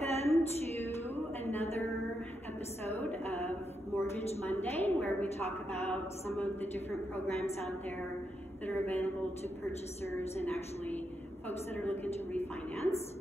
Welcome to another episode of Mortgage Monday, where we talk about some of the different programs out there that are available to purchasers and actually folks that are looking to refinance.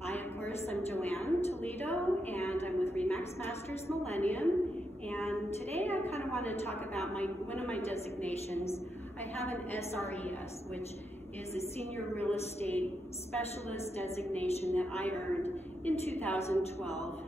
I, of course, I'm Joanne Toledo, and I'm with Remax Masters Millennium. And today I kind of want to talk about my one of my designations. I have an SRES, which is a senior real estate specialist designation that I earned in 2012.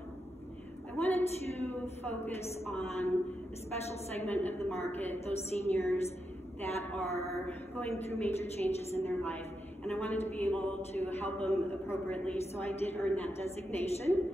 I wanted to focus on a special segment of the market, those seniors that are going through major changes in their life. And I wanted to be able to help them appropriately, so I did earn that designation.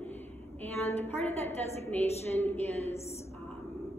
And part of that designation is um,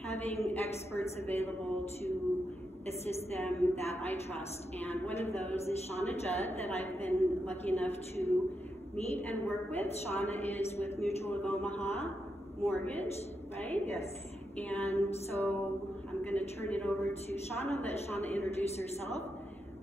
having experts available to assist them that I trust. And one of those is Shana Judd that I've been lucky enough to meet and work with. Shana is with Mutual of Omaha Mortgage, right? Yes. And so I'm going to turn it over to Shana, let Shana introduce herself,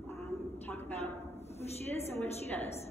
um, talk about who she is and what she does.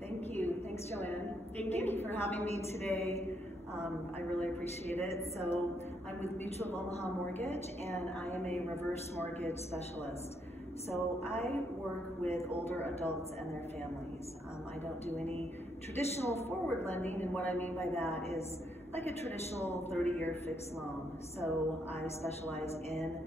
Thank you. Thanks, Joanne. Thank, Thank you. you for having me today. Um, I really appreciate it. So I'm with Mutual of Omaha Mortgage and I am a reverse mortgage specialist. So I work with older adults and their families. Um, I don't do any traditional forward lending and what I mean by that is like a traditional 30-year fixed loan. So I specialize in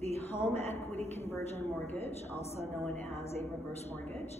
the home equity conversion mortgage, also known as a reverse mortgage.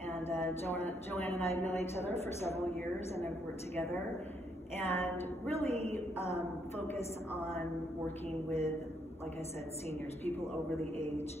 And uh, Joanne, and I have known each other for several years and have worked together and really um, focus on working with, like I said, seniors, people over the age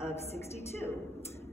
of 62.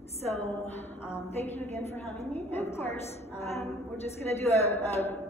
So um, thank you again for having me. Of course. Um, Um, we're just going to do a,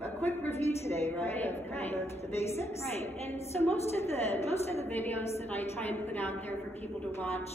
a, a, quick review today, right? Right, right. the, the basics. Right, and so most of the most of the videos that I try and put out there for people to watch,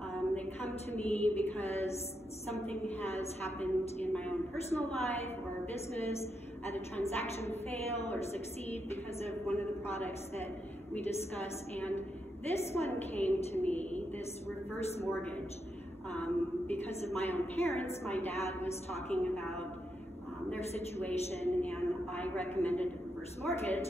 um, they come to me because something has happened in my own personal life or business, had a transaction fail or succeed because of one of the products that we discuss. And this one came to me, this reverse mortgage, um, because of my own parents. My dad was talking about um, their situation and I recommended a reverse mortgage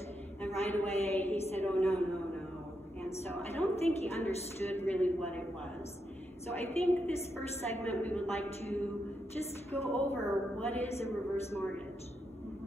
and right away he said, oh no, no, no. And so I don't think he understood really what it was. So I think this first segment we would like to just go over what is a reverse mortgage.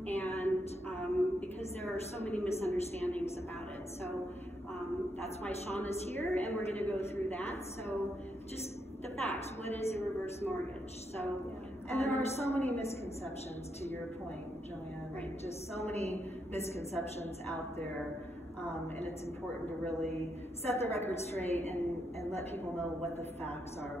And um, because there are so many misunderstandings about it. So um, that's why Shana's here and we're gonna go through that. So just the facts, what is a reverse mortgage? So And there um, are so many misconceptions to your point, Joanne. Right. Just so many misconceptions out there. Um, and it's important to really set the record straight and, and let people know what the facts are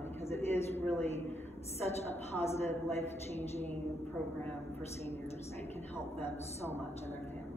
because it is really such a positive, life-changing program for seniors. Right. It can help them so much and their families.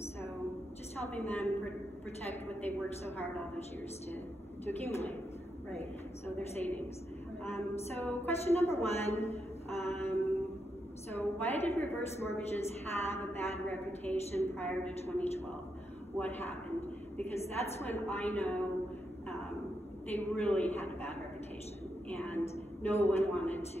So just helping them pr- protect what they worked so hard all those years to, to accumulate, Right. so their savings. Um, so question number one, um, so why did reverse mortgages have a bad reputation prior to 2012? What happened? Because that's when I know um, they really had a bad reputation and no one wanted to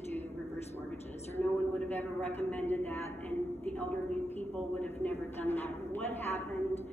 do reverse mortgages or no one would have ever recommended that and the elderly people would have never done that. What happened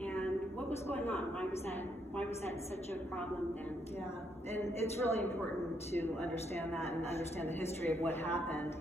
and what was going on? Why was that, why was that such a problem then? Yeah, and it's really important to understand that and understand the history of what happened.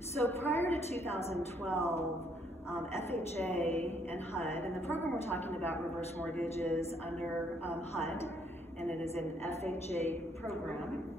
So prior to 2012, um, FHA and HUD, and the program we're talking about, reverse mortgages, under um, HUD, and it is an FHA program.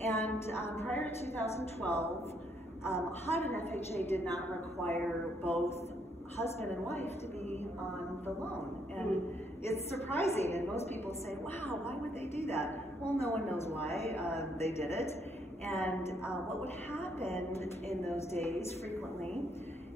And um, prior to 2012, um, HUD and FHA did not require both husband and wife to be on the loan. And it's surprising, and most people say, wow, why would they do that? Well, no one knows why uh, they did it. And uh, what would happen in those days frequently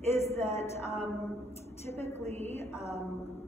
is that um, typically um,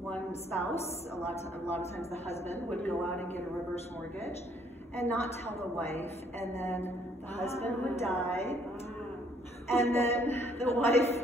one spouse, a lot, of, a lot of times the husband, would go out and get a reverse mortgage and not tell the wife, and then the husband would die, Ah, and then the wife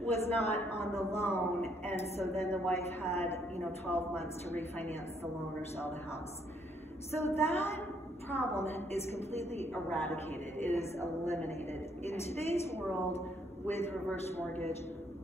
was not on the loan, and so then the wife had, you know, 12 months to refinance the loan or sell the house. So that problem is completely eradicated. It is eliminated. In today's world, with reverse mortgage,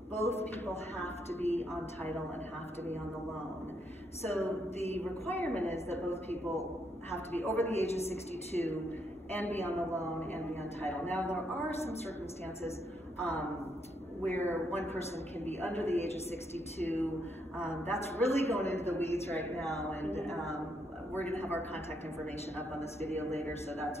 both people have to be on title and have to be on the loan. So the requirement is that both people have to be over the age of 62 and be on the loan and be on title. Now there are some circumstances um, where one person can be under the age of 62. Um, that's really going into the weeds right now and Mm-hmm. um, we're going to have our contact information up on this video later so that's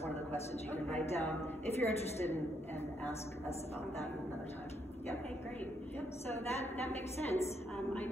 one of the questions you can write down if you're interested in, and ask us about that another time. Yep. Okay, great. Yep. So that, that makes sense. Um, I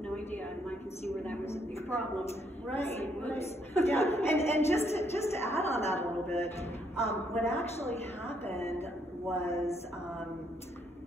had no idea, and I can see where that was a big problem. Right, like, right. Yeah, and, and just to, just to add on that a little bit, um, what actually happened was um,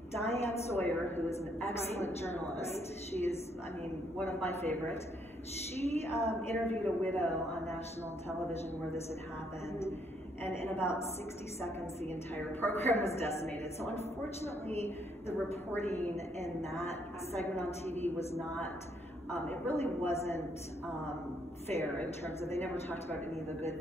Diane Sawyer, who is an excellent Right, journalist, she is, I mean, one of my favorite. She um, interviewed a widow on national television where this had happened. Mhm. And in about 60 seconds, the entire program was decimated. So unfortunately, the reporting in that segment on TV was not, um, it really wasn't um, fair in terms of, they never talked about any of the good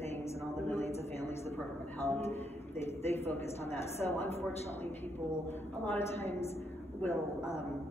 things and all the Mhm. millions of families the program had helped. Mhm. They, they focused on that. So unfortunately, people a lot of times will um,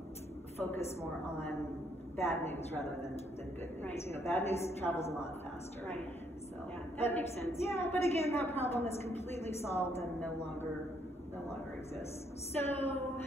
focus more on bad news rather than, than good news. Right. You know, bad news travels a lot faster. Right, So, yeah, but- that makes sense. yeah, but again, that problem is completely solved and no longer, no longer exists. So,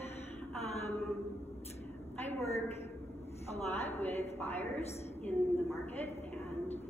um, I work a lot with buyers in the market, and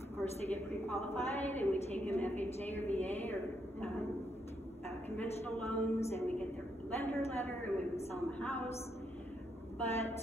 of course, they get pre-qualified, and we take them FHA or VA or um, uh, conventional loans, and we get their lender letter, and we can sell them a house. But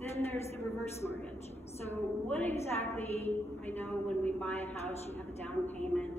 then there's the reverse mortgage. So, what exactly? I know when we buy a house, you have a down payment,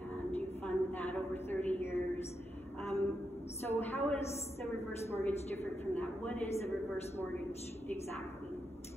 and you fund that over 30 years. Um, so how is the reverse mortgage different from that? What is a reverse mortgage exactly?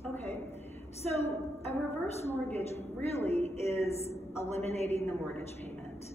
Okay, so a reverse mortgage really is eliminating the mortgage payment.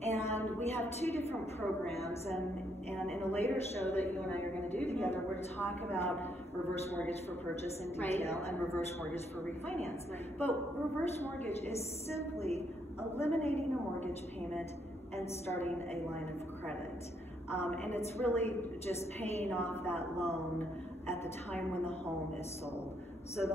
And we have two different programs, and, and in a later show that you and I are going to do together, we're to talk about reverse mortgage for purchase in Right. detail and reverse mortgage for refinance. Right. But reverse mortgage is simply eliminating a mortgage payment and starting a line of credit. Um, and it's really just paying off that loan at the time when the home is sold. So the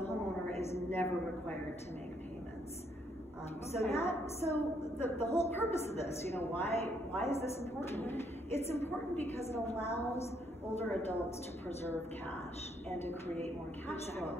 homeowner is never required to make payments. Um, so that, so the, the whole purpose of this, you know, why, why is this important? It's important because it allows older adults to preserve cash and to create more cash flow.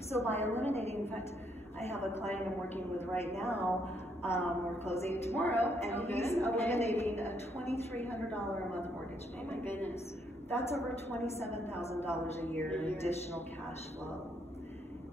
So by eliminating, in fact, I have a client I'm working with right now. Um, we're closing tomorrow, and Oh, he's good. Eliminating a twenty-three hundred dollar a month mortgage Oh my payment. goodness. That's over twenty-seven thousand dollars a year in additional cash flow.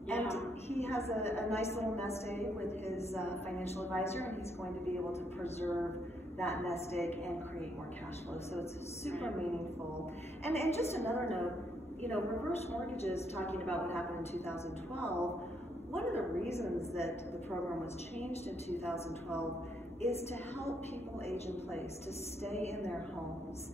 Yeah. And he has a, a nice little nest egg with his uh, financial advisor, and he's going to be able to preserve that nest egg and create more cash flow. So it's super meaningful. And and just another note, you know, reverse mortgages. Talking about what happened in 2012. One of the reasons that the program was changed in 2012 is to help people age in place, to stay in their homes.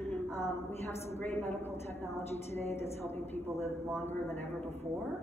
Mhm. Um, we have some great medical technology today that's helping people live longer than ever before.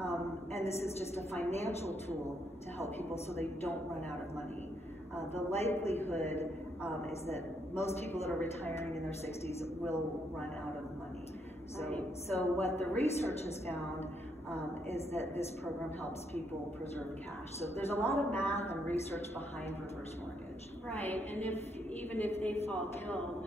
Um, and this is just a financial tool to help people so they don't run out of money. Uh, the likelihood um, is that most people that are retiring in their 60s will run out of money. So, Right. so what the research has found um, is that this program helps people preserve cash. So there's a lot of math and research behind reverse mortgage. Right, and if even if they fall ill,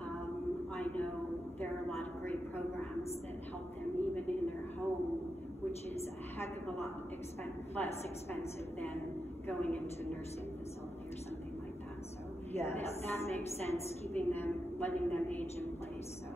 um, I know there are a lot of great programs that help them even in their home, which is a heck of a lot expen- less expensive than going into a nursing facility or something like that. So Yes. that, that makes sense, keeping them, letting them age in place. So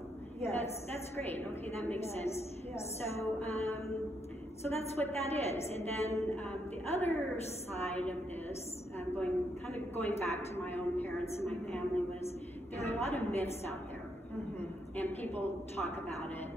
Yes. that's that's great. Okay, that makes Yes, sense. yes. So, um, so that's what that is. And then um, the other side of this, um, going kind of going back to my own parents and my family, was there are a lot of myths out there, Mhm. and people talk about it.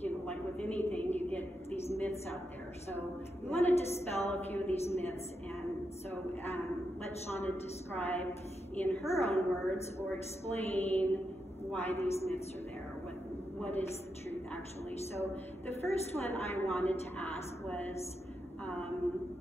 You know, like with anything, you get these myths out there. So we want to dispel a few of these myths, and so um, let Shana describe in her own words or explain why these myths are there. What what is the truth actually? So the first one I wanted to ask was, um,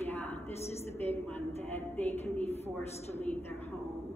yeah, this is the big one that they can be forced to leave their home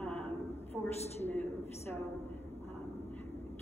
um, forced to move. So,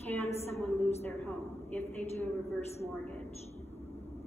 can someone lose their home if they do a reverse mortgage?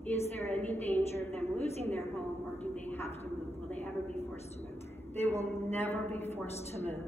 Is there any danger of them losing their home, or do they have to move? Will they ever be forced to move? They will never be forced to move.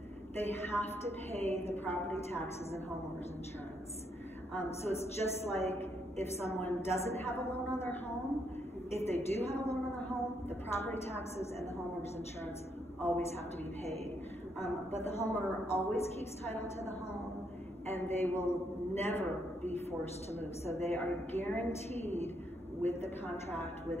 They have to pay the property taxes and homeowners insurance. Um, so it's just like if someone doesn't have a loan on their home, if they do have a loan on their home, the property taxes and the homeowner's insurance always have to be paid. Um, but the homeowner always keeps title to the home and they will never be forced to move. So they are guaranteed with the contract with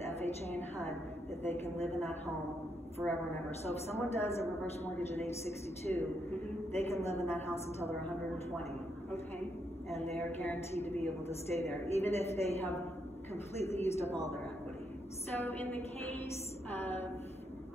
FHA and HUD that they can live in that home forever and ever. So if someone does a reverse mortgage at age 62, Mhm. they can live in that house until they're 120 Okay. and they are guaranteed to be able to stay there, even if they have completely used up all their equity. So in the case of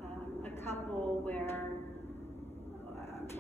um, a couple where uh,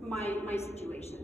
my my situation,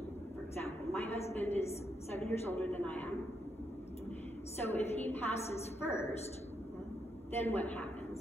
example, my husband is seven years older than I am. So if he passes first, then what happens?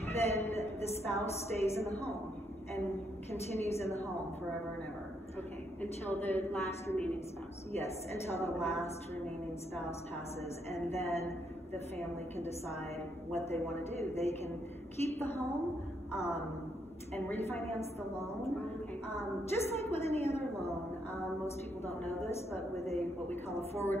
Then the spouse stays in the home and continues in the home forever and ever. Okay, until the last remaining spouse. Yes, until the last remaining spouse passes, and then the family can decide what they want to do. They can keep the home um, and refinance the loan, Okay. um, just like with any other loan. Um, most people don't know this, but with a what we call a forward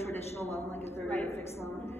traditional loan, like a 30-year Right. fixed loan,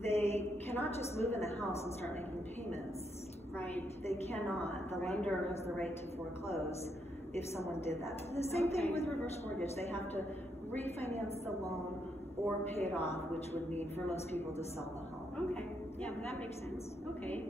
they cannot just move in the house and start making payments. Right. They cannot. The Right. lender has the right to foreclose if someone did that. The same thing with reverse mortgage. They have to refinance the loan or pay it off, which would mean for most people to sell the home. Okay. Yeah, that makes sense. Okay.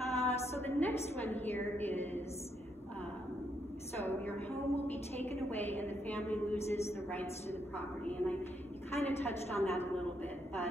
Uh, so the next one here is, um, so your home will be taken away and the family loses the rights to the property. And I, you kind of touched on that a little bit, but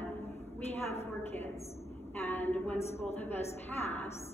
we have four kids. And once both of us pass,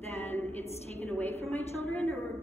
then it's taken away from my children or,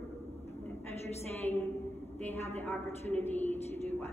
as you're saying, they have the opportunity to do what?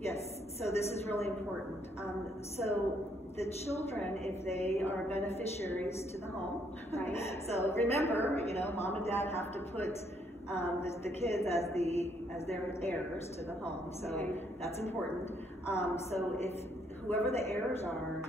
Yes, so this is really important. Um, so the children, if they are beneficiaries to the home, Right. so remember, you know, mom and dad have to put um, the, the kids as the as their heirs to the home. So Okay. that's important. Um, so if whoever the heirs are,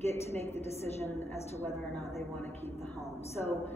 get to make the decision as to whether or not they want to keep the home. So,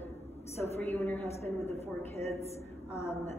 so for you and your husband with the four kids, um,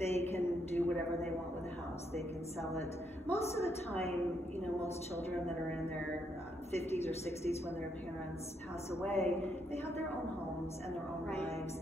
they can do whatever they want with the house. They can sell it. Most of the time, you know, most children that are in their uh, 50s or 60s when their parents pass away, they have their own homes and their own Right. lives.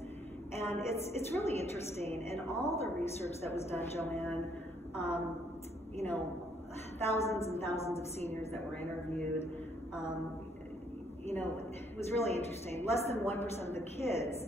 And it's it's really interesting. In all the research that was done, Joanne, um, you know, thousands and thousands of seniors that were interviewed, um, you know, it was really interesting. Less than 1% of the kids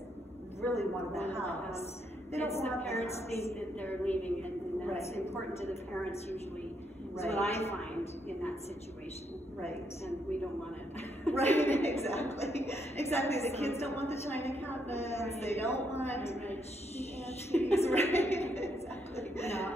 really wanted the house. They don't It's the parents think that they're leaving and and that's Right. important to the parents usually, is Right. what I find in that situation. Right. And we don't want it. Right, exactly. Exactly. The kids don't want the china cabinets. They don't want the antiques. Right. exactly.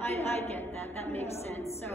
I, I get that, that makes Yeah. sense. So,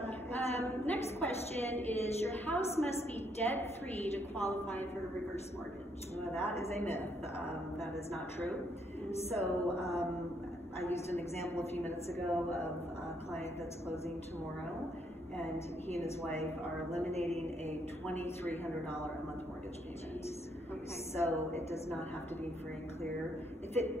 um, next question is, your house must be debt-free to qualify for a reverse mortgage. Well, that is a myth. Um, that is not true. So um, I used an example a few minutes ago of a client that's closing tomorrow, and he and his wife are eliminating a $2,300 a month mortgage payment. Jeez, okay. So it does not have to be free and clear. If it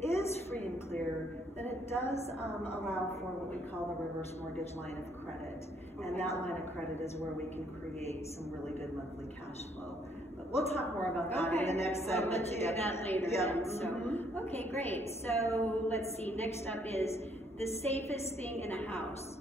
is free and clear, then it does um, allow for what we call the reverse mortgage line of credit. And that line of credit is where we can create some really good monthly cash flow. But we'll talk more about that in the next I'll segment. let you do that later Yep. then, so. Mhm. Okay, great. So let's see, next up is the safest thing in a house.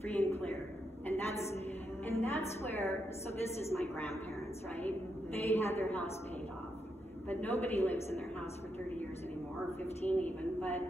Free and clear. And that's, and that's where, so this is my grandparents, right? Mhm. They had their house paid off. But nobody lives in their house for 30 years anymore, or 15 even, but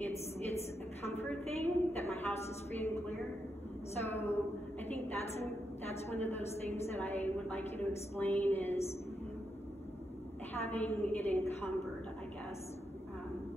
it's, it's a comfort thing that my house is free and clear. So I think that's, an, that's one of those things that I would like you to explain is having it encumbered, I guess, um,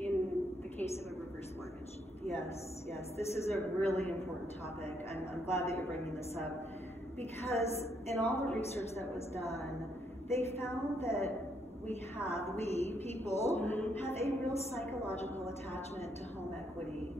in the case of a reverse mortgage. Yes, yes, this is a really important topic. I'm, I'm glad that you're bringing this up because in all the research that was done, they found that we have, we people, Mhm. have a real psychological attachment to home equity.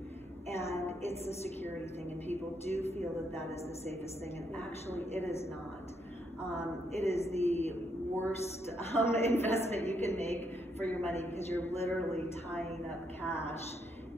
And it's a security thing, and people do feel that that is the safest thing, and actually, it is not. Um, it is the worst um, investment you can make for your money because you're literally tying up cash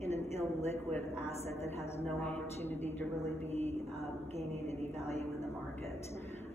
in an illiquid asset that has no opportunity to really be um, gaining any value in the market.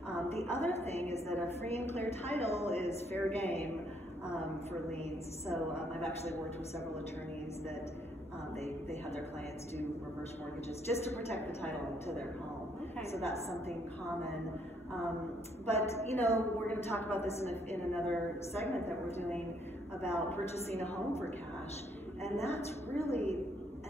Um, the other thing is that a free and clear title is fair game um, for liens. So um, I've actually worked with several attorneys that um, they, they have their clients do reverse mortgages just to protect the title to their home. Okay. So that's something common. Um, but, you know, we're going to talk about this in, a, in another segment that we're doing about purchasing a home for cash. And that's really, I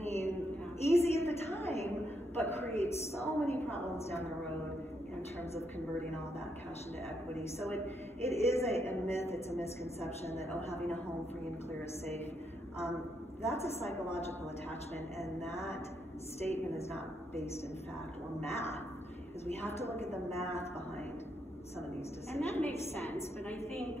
mean, easy at the time, but creates so many problems down the road in terms of converting all that cash into equity. So it, it is a, a myth, it's a misconception that, oh, having a home free and clear is safe. Um, that's a psychological attachment, and that statement is not based in fact or math, because we have to look at the math behind some of these decisions. And that makes sense, but I think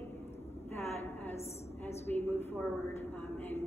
that as, as we move forward um, and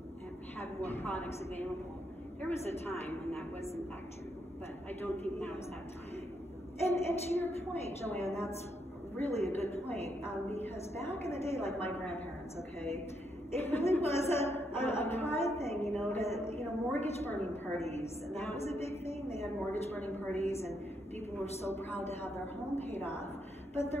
have more products available, there was a time when that was in fact true, but I don't think now is that time. And, and to your point, Joanne, that's really a good point. Um, because back in the day, like my grandparents, okay, it really was a, a, a pride thing, you know, to, you know, mortgage burning parties. And that was a big thing. They had mortgage burning parties and people were so proud to have their home paid off. But the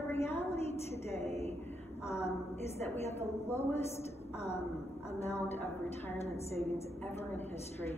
reality today um, is that we have the lowest um, amount of retirement savings ever in history.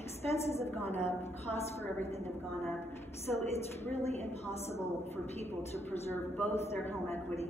Expenses have gone up, costs for everything have gone up, so it's really impossible for people to preserve both their home equity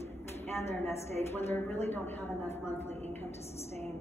and their nest egg when they really don't have enough monthly income to sustain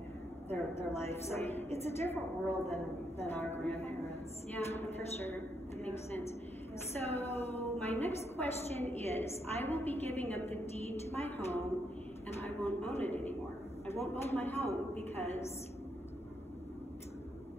their, their life. So Right. it's a different world than, than our grandparents. Yeah, for sure, that makes sense. So my next question is, I will be giving up the deed to my home and I won't own it anymore. I won't own my home because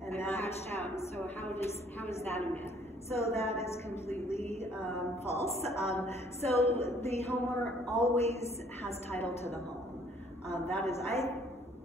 And I that, cashed out, so how does, how is that a myth? So that is completely um, false. Um, so the homeowner always has title to the home. Um, that is, I,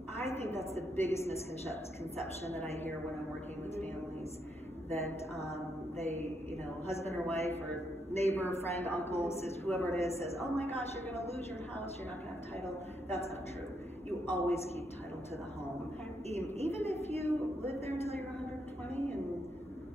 I think that's the biggest misconception that I hear when I'm working with families. That um, they, you know, husband or wife or neighbor, friend, uncle, sister, whoever it is, says, "Oh my gosh, you're going to lose your house. You're not going to have title." That's not true. You always keep title to the home. Okay. Even if you live there until you're 120 and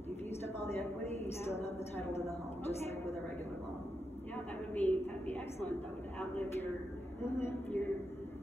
you've used up all the equity, you Yeah. still have the title to the home, just Okay. like with a regular loan. Yeah, that would be, that'd be excellent, That would outlive your, Mm-hmm. your,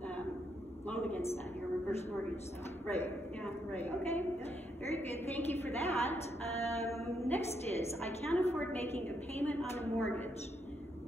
um, loan against that, your reverse mortgage, so, Right, yeah. right. Okay, Yep. very good, thank you for that. Um, next is, I can't afford making a payment on a mortgage.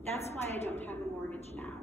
That's why I don't have a mortgage now.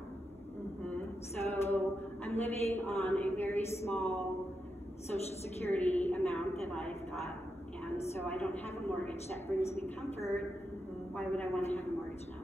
Mm-hmm. So I'm living on a very small social security amount that I've got, and so I don't have a mortgage. That brings me comfort. Mm-hmm. Why would I want to have a mortgage now?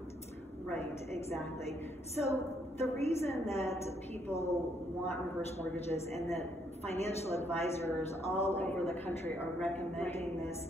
Right, exactly. So the reason that people want reverse mortgages and that financial advisors all Right. over the country are recommending this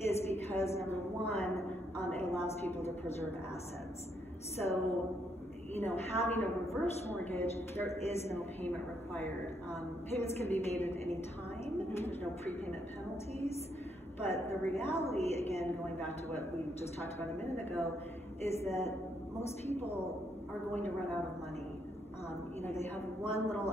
is because number one, um, it allows people to preserve assets. So, you know, having a reverse mortgage, there is no payment required. Um, payments can be made at any time. Mhm. There's no prepayment penalties. But the reality, again, going back to what we just talked about a minute ago, is that most people are going to run out of money. Um, you know, they have one little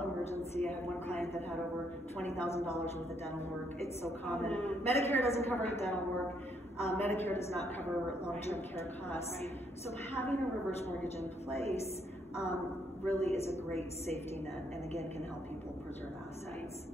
emergency. I have one client that had over $20,000 worth of dental work. It's so common. Oh, no. Medicare doesn't cover dental work. Um, Medicare does not cover long-term care costs. Right. So having a reverse mortgage in place um, really is a great safety net and again can help people preserve assets.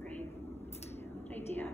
Great. Good idea.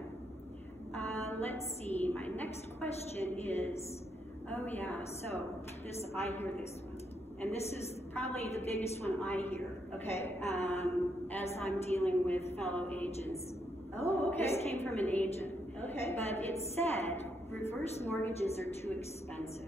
Uh, let's see. My next question is, oh yeah, so this I hear this one, and this is probably the biggest one I hear Okay. um, as I'm dealing with fellow agents. Oh, okay. This came from an agent, Okay. but it said reverse mortgages are too expensive.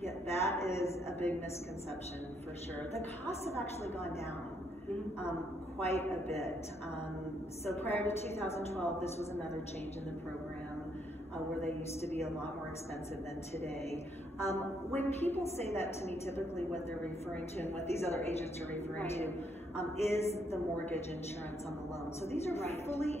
Yeah, that is a big misconception for sure. The costs have actually gone down. Mhm. um, quite a bit. Um, so prior to 2012, this was another change in the program. uh, where they used to be a lot more expensive than today. Um, when people say that to me, typically what they're referring to and what these other agents are referring Right. to um, is the mortgage insurance on the loan. So these are Right. fully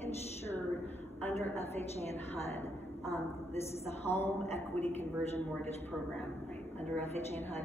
insured under FHA and HUD. Um, this is the Home Equity Conversion Mortgage Program Right. under FHA and HUD,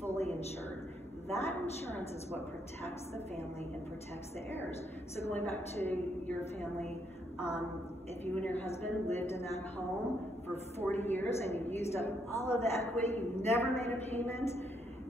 fully insured. That insurance is what protects the family and protects the heirs. So going back to your family, um, if you and your husband lived in that home for 40 years and you used up all of the equity, you never made a payment,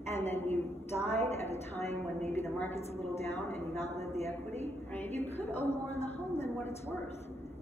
and then you died at a time when maybe the market's a little down and you've outlived the equity, Right. you could owe more in the home than what it's worth.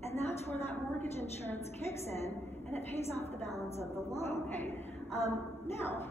And that's where that mortgage insurance kicks in and it pays off the balance of the loan. Okay. Um, now,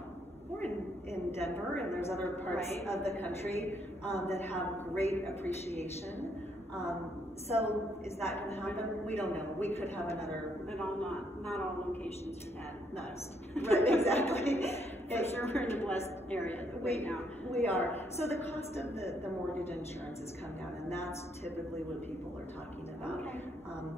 we're in, in Denver and there's other parts Right. of the country um, that have great appreciation. Um, so is that going to happen? We don't know. We could have another. But all not, not all locations are that blessed. Right, exactly. For sure, we're in a blessed area right now. We are. So the cost of the, the mortgage insurance has come down, and that's typically what people are talking about. Okay. Um,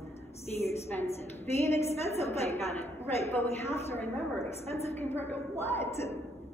Being expensive. being expensive, Okay, but got it. right, but we have to remember expensive compared to what?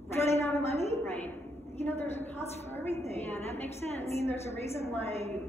Right. Running out of money? Right. You know, there's a cost for everything. Yeah, that makes sense. I mean, there's a reason why,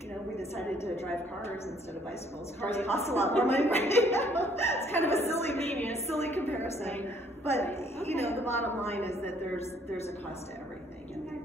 you know, we decided to drive cars instead of bicycles. Cars Right. cost a lot more money, right? it's kind of a silly, Convenience. silly comparison. Right. But Right. you know, the bottom line is that there's there's a cost to everything, and Okay.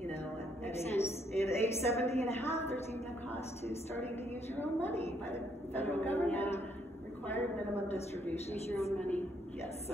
you know, at, Makes age, sense. at age 70 and a half, there's even a cost to starting to use your own money by the federal Oh, government. Required minimum distribution. Use your own money. Yes.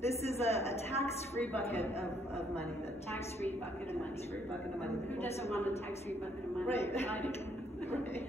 This is a, a tax-free bucket of, of money that Tax-free bucket of money. tax-free bucket of money. Who doesn't want a tax-free bucket of money? Right. I do. Right.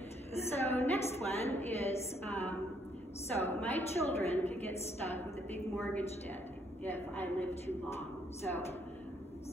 So next one is, um, so my children could get stuck with a big mortgage debt if I live too long. So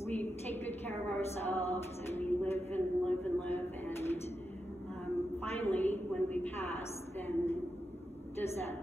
we take good care of ourselves and we live and live and live and um, finally, when we pass, then does that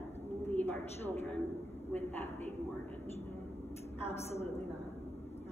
leave our children with that big mortgage? Absolutely not.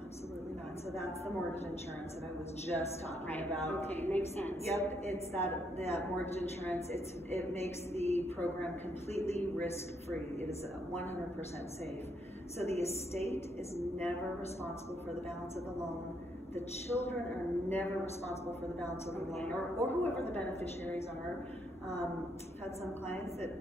Absolutely not. So that's the mortgage insurance that I was just talking Right, about. okay, makes sense. Yep, it's that that mortgage insurance. It's it makes the program completely risk free. It is 100% safe. So the estate is never responsible for the balance of the loan. The children are never responsible for the balance of the Okay. loan, or, or whoever the beneficiaries are. Um, I've had some clients that,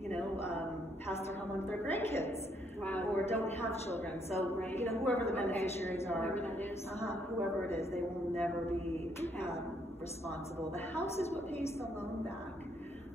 you know, um, pass their home on to their grandkids, Wow. or don't have children. So, Right. you know, whoever the Okay. beneficiaries are, Whoever that is. uh-huh, whoever it is, they will never be Okay. um, responsible. The house is what pays the loan back.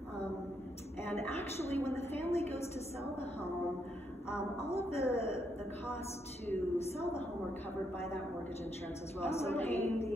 Um, and actually, when the family goes to sell the home, um, all of the, the costs to sell the home are covered by that mortgage insurance as well. Oh, so paying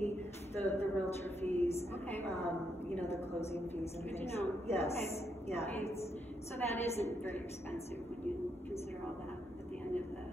the, the, the realtor fees, Okay. um, you know, the closing fees and Good to things. know. Yes, Okay. yeah. Okay, So that isn't very expensive when you consider all that at the end of the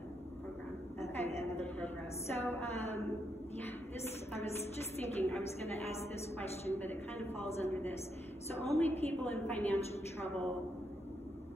program. At the Okay. end of the program. So, um, yeah, this, I was just thinking, I was gonna ask this question, but it kind of falls under this. So only people in financial trouble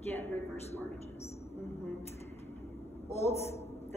get reverse mortgages. Mhm. Old,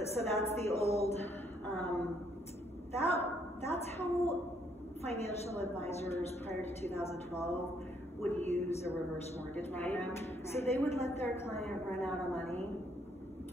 so that's the old, um, that, that's how financial advisors prior to 2012 would use a reverse mortgage Right, program. So they would let their client run out of money.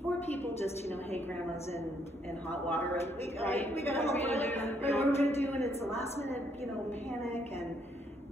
Or people just, you know, hey, grandma's in, in hot water and we got, Right. we got What help her. Right, what we're gonna do, and it's a last minute, you know, panic and,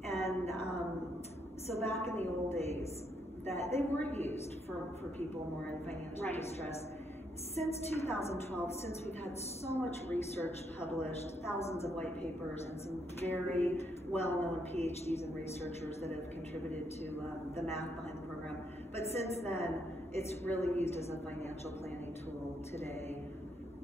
and, um, so back in the old days, that they were used for, for people more in financial Right. distress. Since 2012, since we've had so much research published, thousands of white papers, and some very well-known PhDs and researchers that have contributed to um, the math behind the program. But since then, it's really used as a financial planning tool today.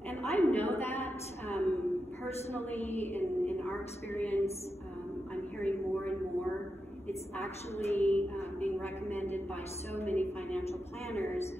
And I know that um, personally, in, in our experience, um, I'm hearing more and more. It's actually uh, being recommended by so many financial planners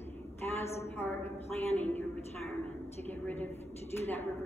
as a part of planning your retirement to get rid of, to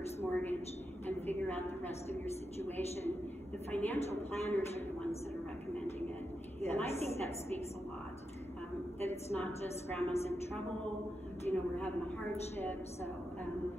reverse mortgage and figure out the rest of your situation. The financial planners are the ones that are recommending it. And I think that speaks a lot. Um, that it's not just grandma's in trouble, you know, we're having a hardship. So um,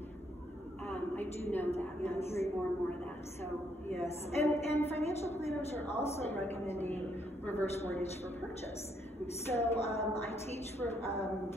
I, Um, I do know that, and I'm hearing more and more of that, so. Yes, and, and financial planners are also recommending reverse mortgage for purchase. So um, I teach re- um,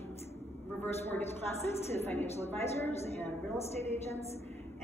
reverse mortgage classes to financial advisors and real estate agents.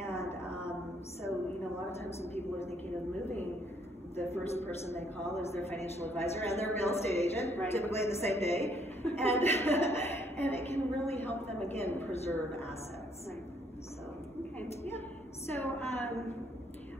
And um, so, you know, a lot of times when people are thinking of moving, the first person they call is their financial advisor and their real estate agent, Right. typically in the same day. And, and it can really help them, again, preserve assets. Right. So, Okay. yeah. So, um,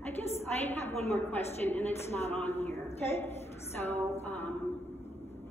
I guess I have one more question, and it's not on here. Okay? So, um,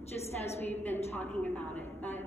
just as we've been talking about it, but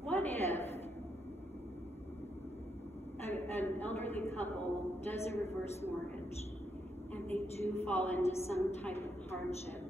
what if a, an elderly couple does a reverse mortgage and they do fall into some type of hardship?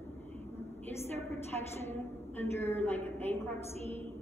Is there protection under like a bankruptcy?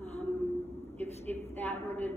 Um, if, if that were to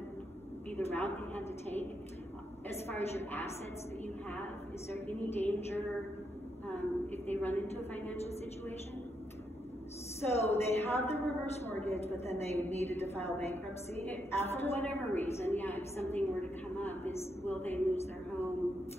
be the route they had to take? As far as your assets that you have, is there any danger um, if they run into a financial situation? So they have the reverse mortgage, but then they needed to file bankruptcy If- after? For whatever reason, yeah, if something were to come up, is, will they lose their home?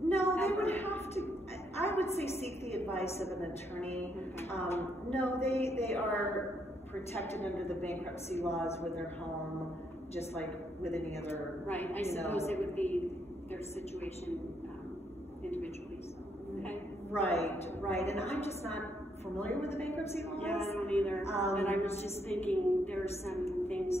No, they would have to, I I would say seek the advice of an attorney. Okay. Um, no, they, they are protected under the bankruptcy laws with their home, just like with any other. Right, I suppose know. it would be their situation um, individually, so, okay. Right, right, and I'm just not familiar with the bankruptcy laws. Yeah, I don't either, Um, but I was just thinking there are some things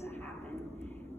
that happen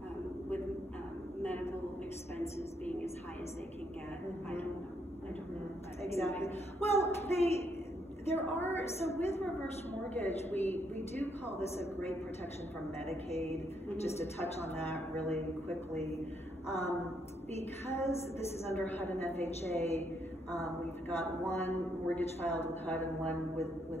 um, with um, medical expenses being as high as they can get. I don't know, I don't know. Exactly. Well, they, there are, so with reverse mortgage, we, we do call this a great protection from Medicaid. Mhm. Just to touch on that really quickly. Um, because this is under HUD and FHA, um, we've got one mortgage filed with HUD and one with, with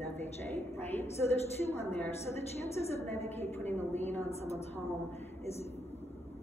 FHA. Right, So there's two on there. So the chances of Medicaid putting a lien on someone's home is,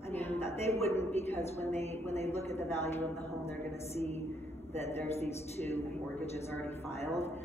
I mean, Yeah. that they wouldn't because when they when they look at the value of the home, they're going to see that there's these two mortgages already filed.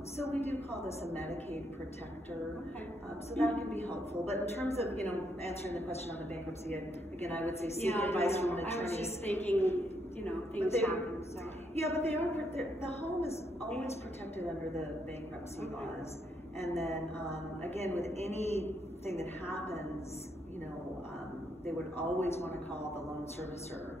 Um, so we do call this a Medicaid protector. okay. Um, so that can be helpful. But in terms of you know answering the question on the bankruptcy, again, I would say seek Yeah, I advice from an I was just thinking, you know, things they- happen, so. Yeah, but they are, the home is always protected under the bankruptcy Okay. laws. And then, um, again, with anything that happens, you know, um, they would always want to call the loan servicer.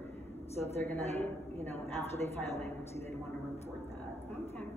So if they're gonna, you know, after they file bankruptcy, they'd want to report that. Okay.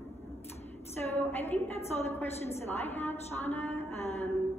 So I think that's all the questions that I have, Shana. Um,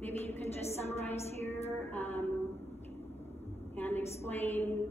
maybe you can just summarize here um, and explain,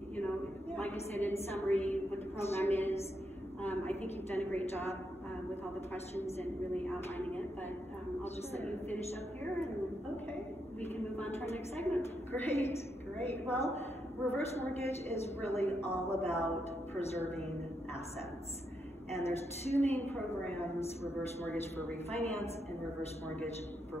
you know, Yeah. like I said, in summary, what the program is. Um, I think you've done a great job uh, with all the questions and really outlining it, but um, I'll just let you finish up here and Okay. we can move on to our next segment. Great, great. Well, reverse mortgage is really all about preserving assets. And there's two main programs, reverse mortgage for refinance and reverse mortgage for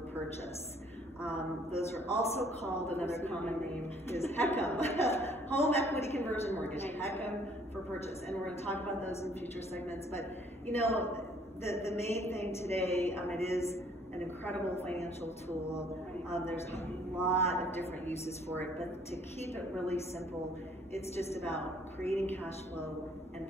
purchase. Um, those are also called, another common name is HECM, Home Equity Conversion Mortgage. HECM for purchase. And we're gonna talk about those in future segments. But, you know, the, the main thing today, um, it is an incredible financial tool. Um, there's a lot of different uses for it, but to keep it really simple, it's just about creating cash flow and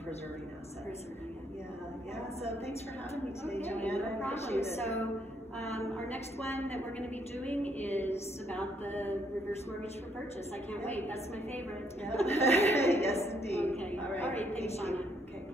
preserving assets. Preserving. Yeah, yeah. So thanks for having me today, Okay, Joanne. no I problem. appreciate it. So, um, our next one that we're gonna be doing is about the reverse mortgage for purchase. I can't Yeah. wait, that's my favorite. Yeah. yes, indeed. Okay. All right. All right, thanks, Thank. Shana. Okay.